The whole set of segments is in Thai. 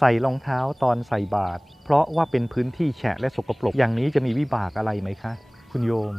ใส่รองเท้าตอนใส่บาตรเพราะว่าเป็นพื้นที่แฉะและสกปรกอย่างนี้จะมีวิบากอะไรไหมคะ คุณโยม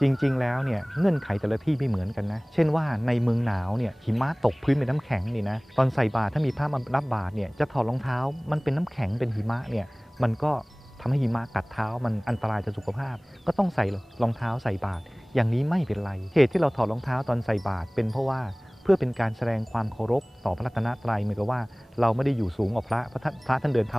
จริง ๆ แล้วเนี่ยเงื่อนไขแต่ละที่ไม่เหมือนกันนะ เช่นว่าในเมืองหนาวเนี่ยหิมะตกพื้นเป็นน้ำแข็งนี่นะตอนใส่บาตรถ้ามีพระมารับบาตรเนี่ยจะถอดรองเท้ามันเป็นน้ำแข็งเป็นหิมะเนี่ยมันก็ทำให้หิมะกัดเท้ามันอันตรายต่อสุขภาพ ก็ต้องใส่รองเท้าใส่บาตรอย่างนี้ไม่เป็นไรเหตุที่เราถอดรองเท้าตอนใส่บาตรเป็นเพราะว่า เพื่อเป็นการแสดงความเคารพต่อพระรัตนตรัยเหมือนกับว่าเราไม่ได้อยู่สูงกว่าพระพระท่านพระท่านเดินเท้า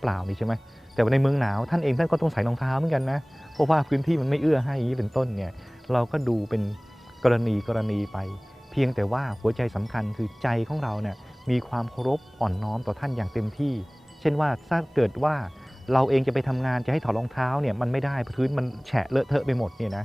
เปล่านี่ใช่ไหมแต่ว่าในเมืองหนาวท่านเองท่านก็ต้องใส่รองเท้าเหมือนกันนะเพราะว่าพื้นที่มันไม่เอื้อให้อย่างนี้เป็นต้นเนี่ยเราก็ดูเป็นกรณีกรณีไป เพียงแต่ว่าหัวใจสำคัญคือใจของเราเนี่ยมีความเคารพอ่อนน้อมต่อท่านอย่างเต็มที่ เช่นว่าถ้าเกิดว่าเราเองจะไปทำงานจะให้ถอดรองเท้าเนี่ยมันไม่ได้พื้นมันแฉะเลอะเทอะไปหมดเนี่ยนะ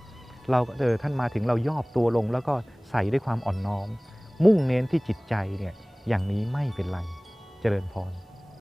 เราก็เออท่านมาถึงเราย่อตัวลงแล้วก็ใส่ด้วยความอ่อนน้อม มุ่งเน้นที่จิตใจเนี่ยอย่างนี้ไม่เป็นไร เจริญพร